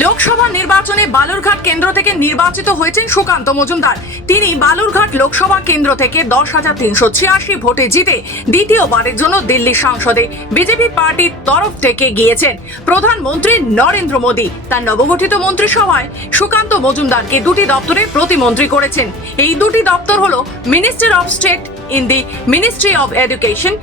লোকসভা নির্বাচনে বালুরঘাট কেন্দ্র থেকে নির্বাচিত হয়েছেন সুকান্ত মজুমদার। তিনি বালুরঘাট লোকসভা কেন্দ্র থেকে দশ হাজার তিনশো ছিয়াশি ভোটে জিতে দ্বিতীয়বারের জন্য দিল্লি সংসদে বিজেপি পার্টির তরফ থেকে গিয়েছেন। প্রধানমন্ত্রী নরেন্দ্র মোদী, তার নবগঠিত মন্ত্রিসভায় সুকান্ত মজুমদারকে দুটি দপ্তরে প্রতিমন্ত্রী করেছেন। এই দুটি দপ্তর হল minister of state in the ministry of education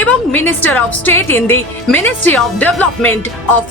এবং minister of state in the ministry of development of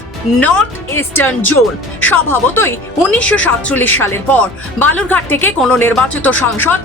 north eastern zone স্বভাবতই উনিশশো সাতচল্লিশ সালের পর। বালুরঘাট থেকে কোনো নির্বাচিত সাংসদ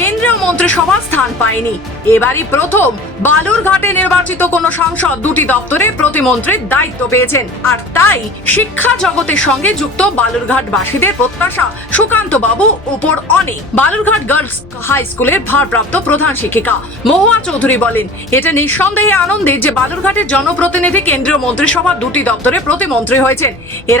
কেন্দ্রীয় মন্ত্রিসভা স্থান পায়নি। এবারই প্রথম বালুরঘাটে নির্বাচিত কোনো সাংসদ দুটি দপ্তরে প্রতিমন্ত্রীর দায়িত্ব পেয়েছেন। আর তাই শিক্ষা জগতের সঙ্গে যুক্ত বালুরঘাটবাসীদের প্রত্যাশা সুকান্ত বাবু উপর অনেক। বালুরঘাট গার্লস হাই স্কুলের ভারপ্রাপ্ত প্রধান শিক্ষিকা মহুয়া চৌধুরী বলেন, এটা নিঃসন্দেহে আনন্দের যে বালুরঘাটের জনপ্রতিনিধি কেন্দ্রীয় মন্ত্রিসভার দুটি দপ্তরে প্রতিমন্ত্রী হয়েছেন। এর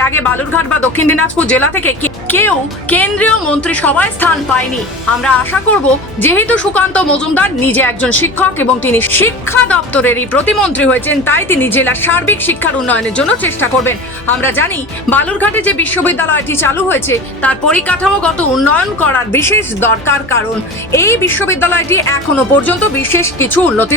আগে বালুরঘাট বা দক্ষিণ দিনাজপুর জেলা থেকে কেউ কেন্দ্রীয় মন্ত্রিসভায় স্থান পায়নি। আমরা আশা করব যেহেতু সুকান্ত মজুমদার নিজে একজন শিক্ষক এবং তিনি শিক্ষা দপ্তরেরই প্রতিমন্ত্রী হয়েছেন, তাই তিনি জেলার সার্বিক শিক্ষার উন্নয়নের জন্য চেষ্টা করবেন। আমরা জানি, বালুরঘাটে যে বিশ্ববিদ্যালয়টি চালু হয়েছে, তার পরিকাঠামোগত উন্নয়ন করার বিশেষ দরকার কারণ, এই বিশ্ববিদ্যালয়টি এখনও পর্যন্ত বিশেষ কিছু উন্নতি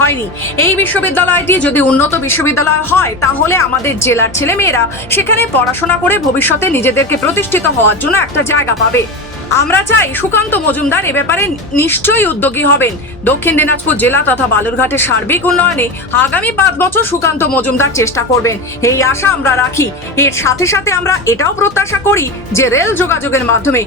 হয়নি। এই বিশ্ববিদ্যালয়টি যদি উন্নত বিশ্ববিদ্যালয় হয়, তাহলে আমাদের জেলার ছেলেমেয়েরা সেখানে পড়াশোনা করে ভবিষ্যতে নিজেদেরকে প্রতিষ্ঠিত হওয়ার জন্য একটা জায়গা পাবে। আমরা চাই সুকান্ত মজুমদার এ ব্যাপারে নিশ্চয়ই উদ্যোগী হবেন। দক্ষিণ দিনাজপুর জেলা তথা বালুরঘাটের সার্বিক উন্নয়নে আগামী পাঁচ বছর সুকান্ত মজুমদার চেষ্টা করবেন। এই আশা আমরা রাখি। এর সাথে সাথে আমরা এটাও প্রত্যাশা করি যে রেল যোগাযোগের মাধ্যমে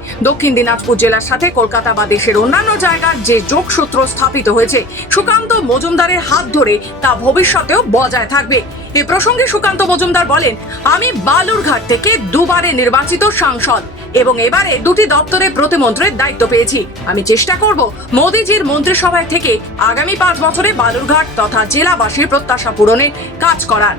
দক্ষিণ দিনাজপুর জেলার সাথে কলকাতা বা দেশের অন্যান্য জায়গার যে যোগসূত্র স্থাপিত হয়েছে, সুকান্ত মজুমদারের হাত ধরে তা ভবিষ্যতেও বজায় থাকবে। এ প্রসঙ্গে সুকান্ত মজুমদার বলেন, আমি বালুরঘাট থেকে দুবারে নির্বাচিত সাংসদ। এবং এবারে দুটি দপ্তরে প্রতিমন্ত্রীর দায়িত্ব পেয়েছি। আমি চেষ্টা করব মোদিজির মন্ত্রিসভায় থেকে আগামী পাঁচ বছরে বালুরঘাট তথা জেলাবাসীর প্রত্যাশা পূরণে কাজ করার।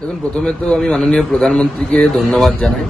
দেখুন, প্রথমে তো আমি মাননীয় প্রধানমন্ত্রীকে ধন্যবাদ জানাই।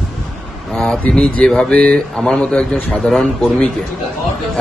তিনি যেভাবে আমার মতো একজন সাধারণ কর্মীকে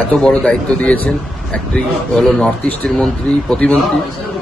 এত বড় দায়িত্ব দিয়েছেন, একটি হলো নর্থ ইস্টের মন্ত্রী, প্রতিমন্ত্রী,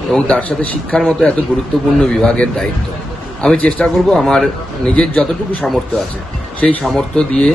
এবং তার সাথে শিক্ষার মতো এত গুরুত্বপূর্ণ বিভাগের দায়িত্ব। আমি চেষ্টা করব আমার নিজের যতটুকু সামর্থ্য আছে, সেই সামর্থ্য দিয়ে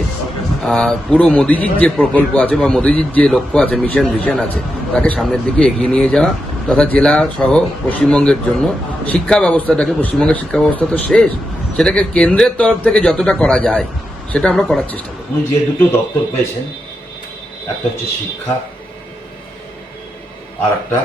পুরো মোদিজির যে প্রকল্প আছে বা মোদিজির যে লক্ষ্য আছে মিশন ভিশন আছে, তাকে সামনের দিকে এগিয়ে নিয়ে যাওয়া তথা জেলা সহ পশ্চিমবঙ্গের জন্য শিক্ষা ব্যবস্থাটাকে, পশ্চিমবঙ্গের শিক্ষা ব্যবস্থা তো শেষ, সেটাকে কেন্দ্রের তরফ থেকে যতটা করা যায়, সেটা আমরা করার চেষ্টা উনি যে দুটো দপ্তর পেয়েছেন, একটা হচ্ছে শিক্ষা, আর একটা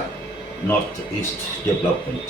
নর্থ ইস্ট ডেভেলপমেন্ট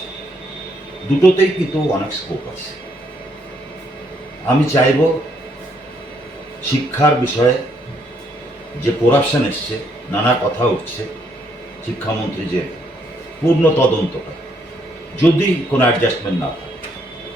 দুটোতেই কিন্তু অনেক স্কোপ আছে। আমি চাইব শিক্ষার বিষয়ে যে করাপশন এসছে, নানা কথা উঠছে, শিক্ষামন্ত্রী যে পূর্ণ তদন্তটা যদি কোনো অ্যাডজাস্টমেন্ট না থাকে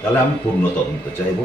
তাহলে আমি পূর্ণ তদন্ত চাইব।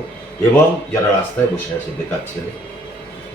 এবং যারা রাস্তায় বসে আছে, বেকার ছেলে,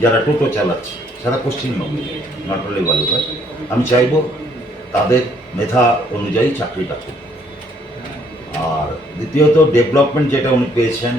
যারা টোটো চালাচ্ছে, সারা পশ্চিমবঙ্গে নট অনলি বালুঘাট আমি চাইব তাদের মেধা অনুযায়ী চাকরিটা খুব আর দ্বিতীয়ত ডেভেলপমেন্ট যেটা উনি পেয়েছেন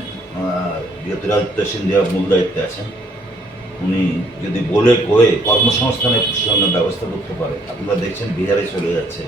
জ্যোতিরাদিত্য সিন্ধিয়া মূল দায়িত্বে আছেন, উনি যদি বলে কয়ে কর্মসংস্থানের পশ্চিমবঙ্গের ব্যবস্থা করতে পারে, আপনারা দেখছেন বিহারে চলে যাচ্ছে,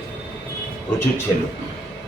প্রচুর ছেলে।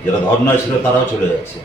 যারা ধর্নায় ছিল তারাও চলে যাচ্ছে।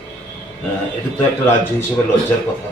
এটা তো একটা রাজ্য হিসেবে লজ্জার কথা।